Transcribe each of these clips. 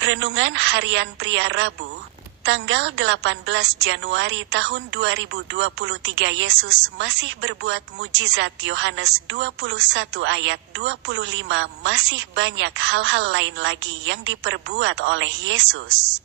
Renungan Harian Pria Rabu, tanggal 18 Januari tahun 2023 Yesus masih berbuat mujizat Yohanes 21 ayat 25 masih banyak hal-hal lain lagi yang diperbuat oleh Yesus.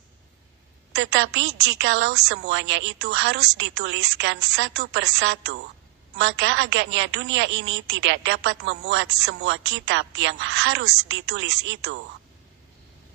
Tetapi jikalau semuanya itu harus dituliskan satu persatu, maka agaknya dunia ini tidak dapat memuat semua kitab yang harus ditulis itu.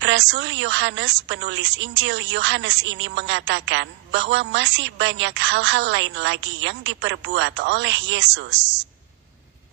Rasul Yohanes penulis Injil Yohanes ini mengatakan bahwa masih banyak hal-hal lain lagi yang diperbuat oleh Yesus.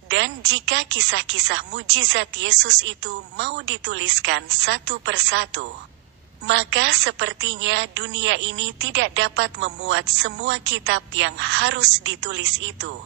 Dan jika kisah-kisah mujizat Yesus itu mau dituliskan satu persatu, maka sepertinya dunia ini tidak dapat memuat semua kitab yang harus ditulis itu.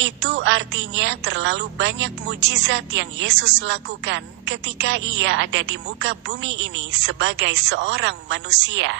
Itu artinya terlalu banyak mujizat yang Yesus lakukan ketika ia ada di muka bumi ini sebagai seorang manusia.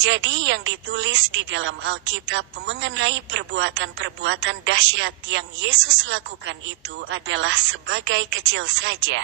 Jadi yang ditulis di dalam Alkitab mengenai perbuatan-perbuatan dahsyat yang Yesus lakukan itu adalah sebagai kecil saja.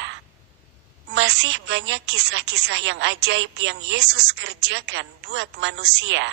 Masih banyak kisah-kisah yang ajaib yang Yesus kerjakan buat manusia.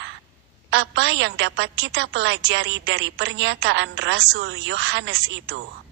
Apa yang dapat kita pelajari dari pernyataan Rasul Yohanes itu?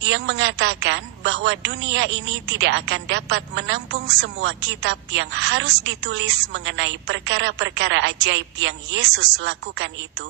Yang mengatakan bahwa dunia ini tidak akan dapat menampung semua kitab yang harus ditulis mengenai perkara-perkara ajaib yang Yesus lakukan itu?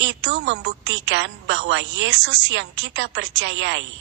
Itu membuktikan bahwa Yesus yang kita percayai,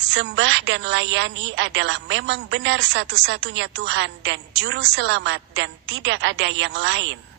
sembah dan layani adalah memang benar satu-satunya Tuhan dan Juru Selamat, dan tidak ada yang lain.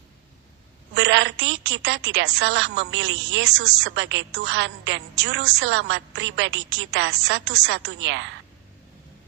Berarti kita tidak salah memilih Yesus sebagai Tuhan dan Juru Selamat pribadi kita satu-satunya.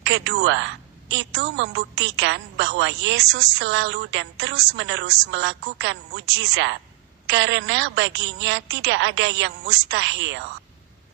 Kedua, itu membuktikan bahwa Yesus selalu dan terus-menerus melakukan mujizat, karena baginya tidak ada yang mustahil.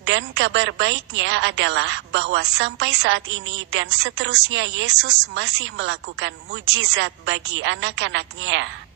Dan kabar baiknya adalah bahwa sampai saat ini dan seterusnya Yesus masih melakukan mujizat bagi anak-anaknya.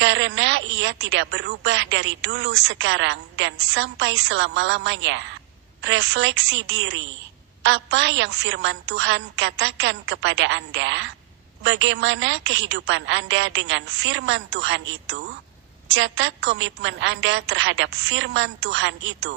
Karena ia tidak berubah dari dulu sekarang dan sampai selama-lamanya. Refleksi diri. Apa yang firman Tuhan katakan kepada Anda? Bagaimana kehidupan Anda dengan firman Tuhan itu? Catat komitmen Anda terhadap firman Tuhan itu.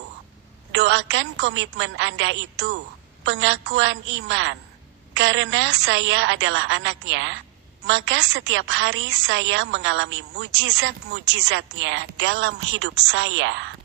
Doakan komitmen Anda itu, pengakuan iman. Karena saya adalah anaknya, maka setiap hari saya mengalami mujizat-mujizatnya dalam hidup saya.